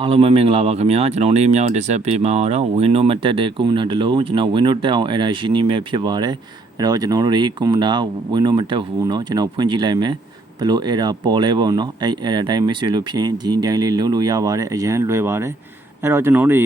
အားလုံးပဲမင်္ဂလာပါခင်ဗျာကျွန်တော်လေးမြောက်တစ်ဆက်ပေးမှာတော့ Windows မတက်တဲ့ကွန်ပျူတာတစ်လုံးကျွန်တော် Windows တက်အောင် error ရှိနေမယ်ဖြစ်ပါတယ်အဲ့တော့ကျွန်တော်တို့တွေကွန်ပျူတာ Windows မတက်ဘူးเนาะကျွန်တော်ဖွင့်ကြည့်လိုက်မယ်ဘယ်လို error ပေါ်လဲပေါ့เนาะအဲ့ error တိုင်းမိတ်ဆွေလို့ဖြစ်ရင်ဒီတိုင်းလေးလုံးလို့ရပါတယ်အရန်လွယ်ပါတယ်အဲ့တော့ကျွန်တော်တို့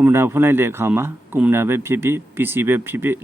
ကွန်ပျူတာဖွင့်လိုက်တဲ့အခါမှာကွန်ပျူတာပဲဖြစ်ဖြစ် PC ပဲဖြစ်ဖြစ်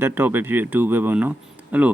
laptop ပဲဖြစ်ဖြစ်အတူပဲပေါ့နော်အဲ့လို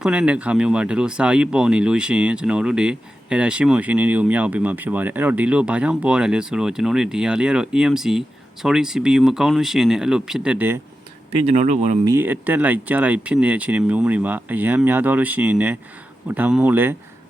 ဖွင့်လိုက်တဲ့အခါမျိုးမှာဒီလိုစာရေးပေါ်နေလို့ရှိရင်ကျွန်တော်တို့တွေအဲ့ဒါရှင်းမရှင်းနေတွေကိုမြောက်ပေးမှဖြစ်ပါတယ်အဲ့တော့ဒီလိုဘာကြောင့်ပေါ်ရတယ်လဲဆိုတော့ကျွန်တော်တို့ဒီဟာလေးကတော့ EMC sorry CPU မကောင်းလို့ရှိရင်လည်းအဲ့လိုဖြစ်တတ်တယ်ပြီးကျွန်တော်တို့ကတော့မီးအတက်လိုက်ကြားလိုက်ဖြစ်နေတဲ့အခြေအနေမျိုးတွေမှာအရန်များသွားလို့ရှိရင်လည်းဟိုဒါမှမဟုတ်လဲ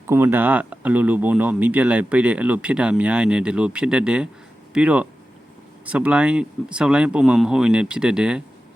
ကွန်ပျူတာကအလိုလိုပုံတော့မီးပြက်လိုက်ပိတ်လိုက်အဲ့လိုဖြစ်တာများရင်လည်းဒီလိုဖြစ်တတ်တယ်ပြီးတော့ supply supply ပုံမှန်မဟုတ်ရင်လည်းဖြစ်တတ်တယ်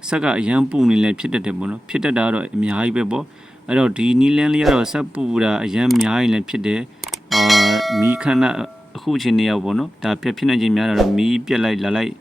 ဆက်ကအရန်ပူနေလည်းဖြစ်တတ်တယ်ပေါ့နော်ဖြစ်တတ်တာကတော့အများကြီးပဲပေါ့အဲ့တော့ဒီနီလန်းလေးကတော့ဆက်ပူတာအရန်များရင်လည်းဖြစ်တယ်အာမီးခဏအခုအချိန်နေရောက်ပေါ့နော်ဒါပြက်ဖြစ်နေခြင်းများတာတော့မီးပြက်လိုက်လာလိုက်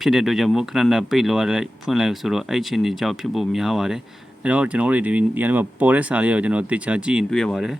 ဖြစ်တဲ့အတွက်ကြောင့်မို့ခဏခဏပိတ်လောလိုက်ဖွင့်လိုက်ဆိုတော့အဲ့အချိန်နေကြောက်ဖြစ်ဖို့များပါတယ်အဲ့တော့ကျွန်တော်တို့ဒီဒီကနေ့မှာပေါ်တဲ့စာလေးကိုကျွန်တော်တေချာကြည့်ရင်တွေ့ရပါတယ်ဒီ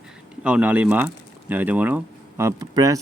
အောက်နားလေးမှာအဲကျွန်တော်တို့ press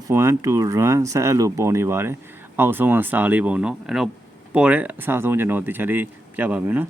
F1 to run ဆက်အဲ့လိုပေါ်နေပါတယ် အောက်ဆုံးကစာလေးပေါ့နော်အဲ့တော့ပေါ်တဲ့အစားဆုံးကျွန်တော်တေချာလေးပြပါမယ်နော်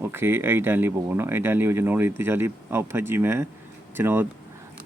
โอเคအဲ့ဒီတန်းလေးပေါ့ဗောနော်အဲ့ဒီတန်းလေးကိုကျွန်တော်တို့တေချာလေးအောက်ဖတ်ကြည့်မယ်ကျွန်တော်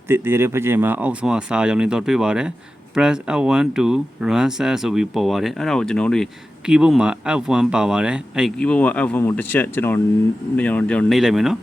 တေချာလေးဖတ်ကြည့်မှာအောက်ဆုံးကစာရောင်လေးတော့တွေ့ပါတယ် press F1 to run set ဆိုပြီးပေါ်ပါတယ်အဲ့ဒါကိုကျွန်တော်တို့ keyboard မှာ F1 ပါပါတယ်အဲ့ keyboard က F1 ကိုတစ်ချက်ကျွန်တော်ကျွန်တော်ကျွန်တော်နှိပ်လိုက်မယ်နော်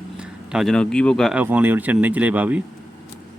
ဒါကျွန်တော် keyboard က F1 လေးကိုတစ်ချက်နှိပ်ကြည့်လိုက်ပါပြီ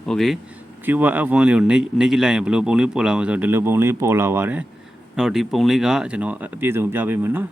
okay keyboard F1 လေးကိုနှိပ်နှိပ်ကြည့်လိုက်ရင်ဘယ်လိုပုံလေးပေါ်လာမလဲဆိုတော့ဒီလိုပုံလေးပေါ်လာပါတယ်အဲ့တော့ဒီပုံလေးကကျွန်တော်အပြည့်စုံပြပေးမယ်နော်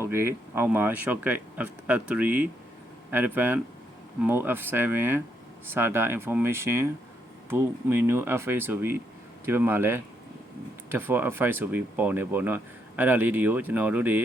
okay အောက်မှာ shortcut F F3 advanced mode F7 SATA information boot menu F8 ဆိုပြီးဒီဘက်မှာလည်း default F5 ဆိုပြီးပေါ်နေပေါ့နော်အဲ့ဒါလေးတွေကိုကျွန်တော်တို့တွေ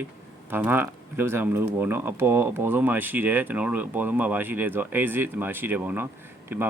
ဘာမှလုပ်ဆောင်မလို့ပေါ့နော်အပေါ်အပေါ်ဆုံးမှာရှိတယ်ကျွန်တော်တို့အပေါ်ဆုံးမှာပါရှိတယ်ဆိုတော့ exit ဒီမှာရှိတယ်ပေါ့နော်ဒီမှာ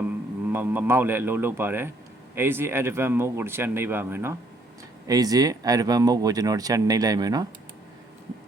မမောက်လည်းအလုပ်လုပ်ပါတယ် exit advanced mode ကိုတစ်ချက်နှိပ်ပါမယ်နော် exit advanced mode ကိုကျွန်တော်တစ်ချက်နှိပ်လိုက်မယ်နော်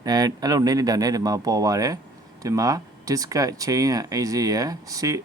အဲအဲ့လိုနေနေတာနဲ့ဒီမှာပေါ်ပါတယ်ဒီမှာ discard chain ရဲ့ exit ရဲ့ sit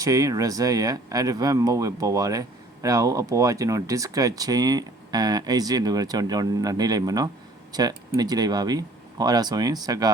chain reset ရဲ့ advanced mode ပဲပေါ်ပါတယ်အဲ့ဒါကိုအပေါ်ကကျွန်တော် discard chain အဲ exit လို့ပဲကျွန်တော်နေလိုက်မှာနော်ချက်နှိပ်ကြည့်လိုက်ပါပြီဟောအဲ့ဒါဆိုရင်ဆက်က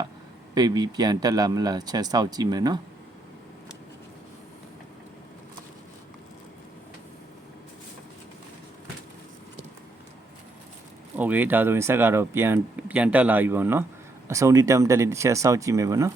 ပိတ်ပြီးပြန်တက်လာမလားချက်စောက်ကြည့်မယ်နော်โอเคဒါဆိုရင်ဆက်ကတော့ပြန်ပြန်တက်လာပြီပေါ့နော်အဆုံးထိတက်မတက်လေးတစ်ချက်စောင့်ကြည့်မယ်ပေါ့နော်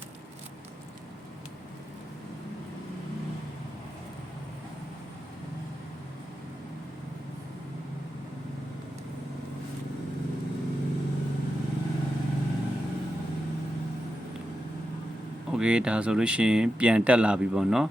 โอเคဒါဆိုလို့ရှိရင်ပြန်တက်လာပြီပေါ့နော်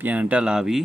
ပြန်တက်လာပြီ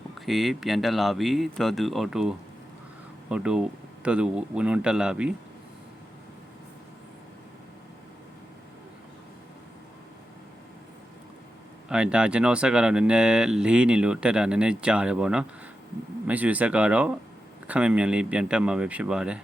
โอเคပြန်တက်လာပြီတော့သူအော်တိုအော်တိုတော့သူဝင်ဝင်တက်လာပြီအဲဒါကျွန်တော်ဆက်ကတော့နည်းနည်းလေးနေလို့တက်တာနည်းနည်းကြာတယ်ပေါ့နော်မိတ်ဆွေဆက်ကတော့ခက်မြန်မြန်လေးပြန်တက်မှာပဲဖြစ်ပါတယ်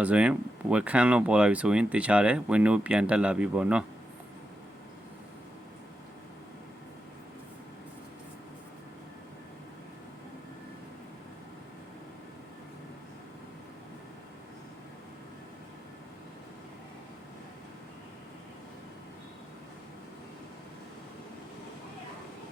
ဒါဆိုရင်ဝက်ခန်းလုံးပေါ်လာပြီဆိုရင်တေချာတယ် window ပြန်တက်လာပြီပေါ့နော်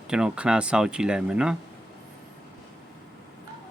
ကျွန်တော်ခဏစောင့်ကြည့်လိုက်မယ်နော်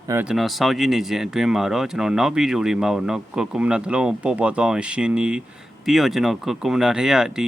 အဲ့တော့ကျွန်တော်စောင့်ကြည့်နေခြင်းအတွင်းမှာတော့ကျွန်တော်နောက်ဗီဒီယိုတွေမှာတော့ကွန်ပျူတာတစ်လုံးပို့ပေါ်သွားအောင်ရှင်းပြီးပြီးတော့ကျွန်တော်ကွန်ပျူတာထဲကဒီ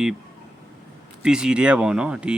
PC တွေကပေါ့နော်ဒီ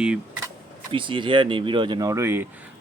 PC တွေကနေပြီးတော့ကျွန်တော်တို့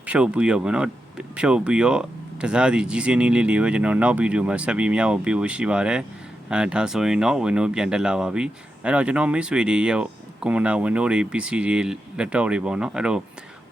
ဖြုတ်ပြီးတော့ပေါ့နော်ဖြုတ်ပြီးတော့တစားစီကြီးစင်းလေးလေးကိုကျွန်တော်နောက်ဗီဒီယိုမှာဆက်ပြီးမြောက်ပေးဖို့ရှိပါတယ်အဲဒါဆိုရင်တော့ Windows ပြန်တက်လာပါပြီအဲ့တော့ကျွန်တော်မိတ်ဆွေတွေရဲ့ကွန်ပျူတာ Windows တွေ PC တွေ laptop တွေပေါ့နော်အဲ့တော့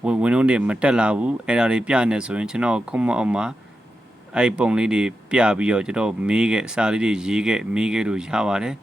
ဝင်ဝင်လုံးတွေမတက်လာဘူးအဲ့ဒါတွေပြနေဆိုရင်ကျွန်တော်ခုမအောင်မှာအဲ့ပုံလေးတွေပြပြီးတော့ကျွန်တော်မေးခဲ့စာလေးတွေရေးခဲ့မေးခဲ့လို့ရပါတယ်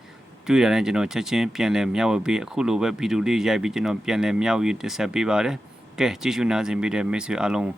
တွေ့ရတဲ့ကျွန်တော်ချက်ချင်းပြန်လဲမျှဝေပေးအခုလိုပဲဗီဒီယိုလေးရိုက်ပြီးကျွန်တော်ပြန်လဲမျှဝေတင်ဆက်ပေးပါတယ်ကဲကြည့်ရှုနားဆင်ပေးတဲ့မိတ်ဆွေအားလုံး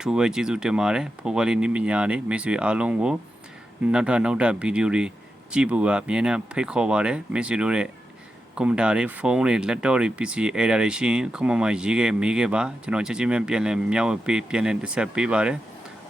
ထူပဲကျေးဇူးတင်ပါတယ်ဖိုးကွာလေးနိပညာလေးမိတ်ဆွေအားလုံးကိုနောက်ထပ်နောက်ထပ်ဗီဒီယိုတွေကြည့်ဖို့ကအမြဲတမ်းဖိတ်ခေါ်ပါတယ်မိတ်ဆွေတို့ရဲ့ ကွန်ပျူတာတွေဖုန်းတွေလက်တော့တွေ PC အဲဒါတွေရှိရင်ခုမှမှရေးခဲ့မေးခဲ့ပါကျွန်တော်ချက်ချင်းပဲပြန်လဲမျှဝေပေးပြန်လဲတစ်ဆက်ပေးပါတယ်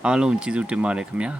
အားလုံးကျေးဇူးတင်ပါတယ်ခင်ဗျာ